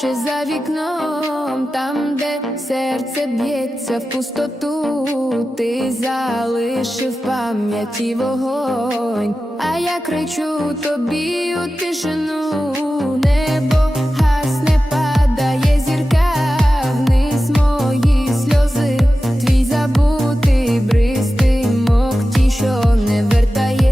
плаче за вікном, там, де серце б'ється в пустоту, ти залишив пам'яті вогонь, а я кричу тобі у тишину,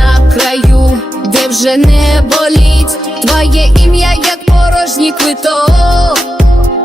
на краю, де вже не боліть Твоє ім'я, як порожній квиток.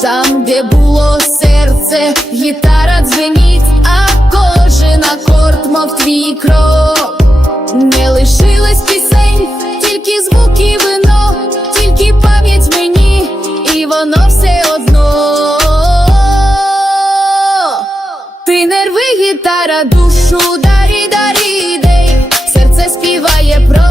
Там, де було серце, гітара дзвеніть, а кожен акорд, мов твій крок. Не лишилось пісень, тільки звуки вино, тільки пам'ять мені, і воно все одно. Ти нерви, гітара, душу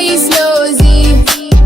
в сльозі.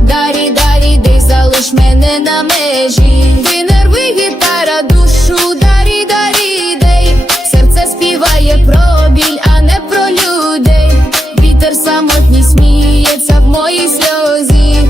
Дарі, дарі, дей, залиш мене на межі. Ти нерви, гітара, душу дарі, дарі, дей Серце співає про біль, а не про людей. Вітер самотній сміється в моїй сльозі.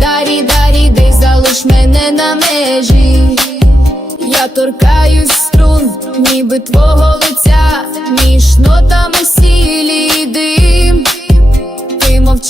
Дарі, дарі, десь залиш мене на межі. Я торкаюсь струн, ніби твого лиця, між нотами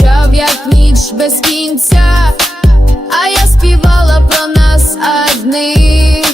мовчав, як ніч без кінця, а я співала про нас одних.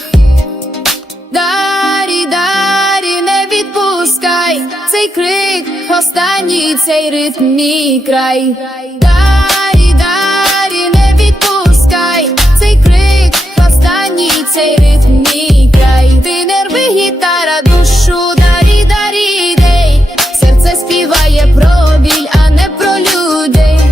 Дарі, дарі, не відпускай цей крик, останній цей ритм мій край. Дарі, дарі, не відпускай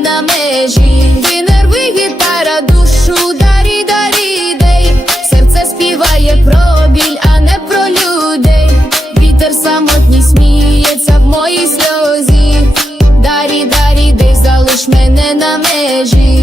на межі. Нерви, гітара, душу, дарі, дарі, дей Серце співає про біль, а не про людей. Вітер самотній сміється в моїй сльозі. Дарі, дарі, дей залиш мене на межі.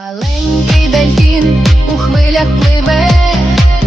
Маленький дельфін у хвилях пливе,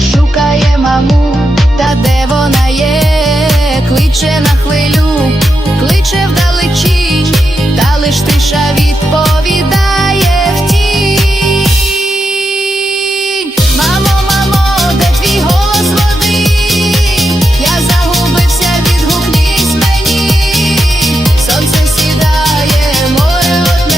шукає маму, та де вона є, кличе.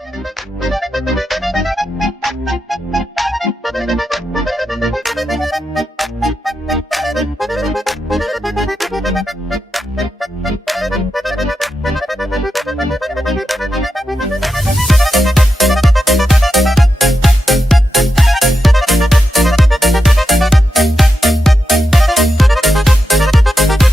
Thank you.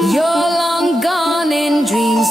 You're long gone in dreams